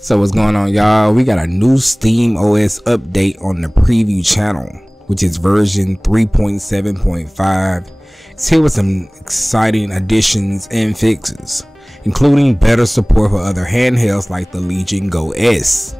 So what's going on y'all? We got a new Steam OS update on the preview channel, which is version 3.7.5. It's here with some exciting additions and fixes, including better support for other handhelds like the Legion Go S.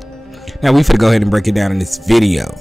Now we finna go ahead and break it down in this video.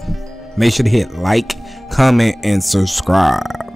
Make sure to hit like, comment, and subscribe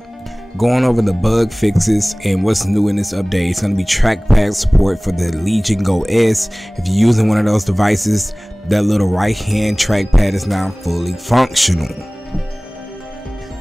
going over the bug fixes and what's new in this update. It's going to be trackpad support for the Legion Go S. If you're using one of those devices, that little right hand trackpad is now fully functional.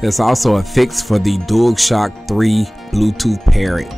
There's also a fix for the DualShock 3 Bluetooth pairing.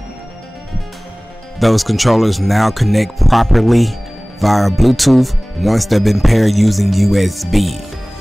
Those controllers now connect properly via Bluetooth once they've been paired using USB.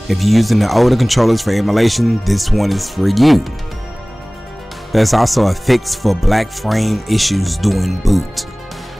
If you're using the older controllers for emulation, this one is for you. There's also a fix for black frame issues during boot.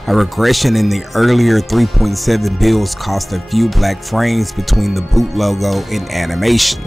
A regression in the earlier 3.7 builds caused a few black frames between the boot logo and animation.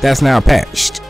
That's now patched.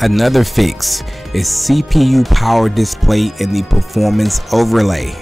Another fix is CPU power display in the performance overlay.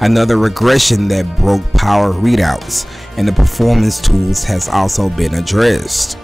Another regression that broke power readouts and the performance tools has also been addressed.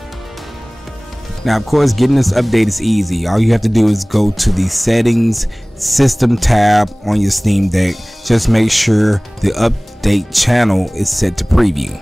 Now, of course, getting this update is easy. All you have to do is go to the settings system tab on your Steam Deck. Just make sure the update channel is set to preview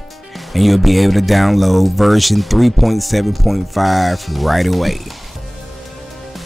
and you'll be able to download version 3.7.5 right away.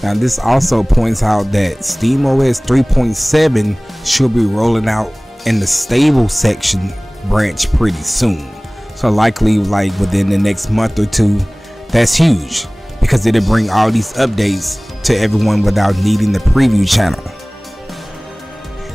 Now this also points out that SteamOS 3.7 should be rolling out in the stable section branch pretty soon. So likely like within the next month or two. That's huge because it'll bring all these updates to everyone without needing the preview channel.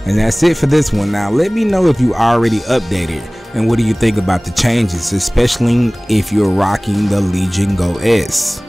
And that's it for this one. Now let me know if you already updated and what do you think about the changes, especially if you're rocking the Legion Go S.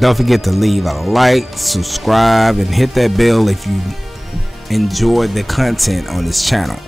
Don't forget to leave a like, subscribe, and hit that bell if you enjoyed the content on this channel.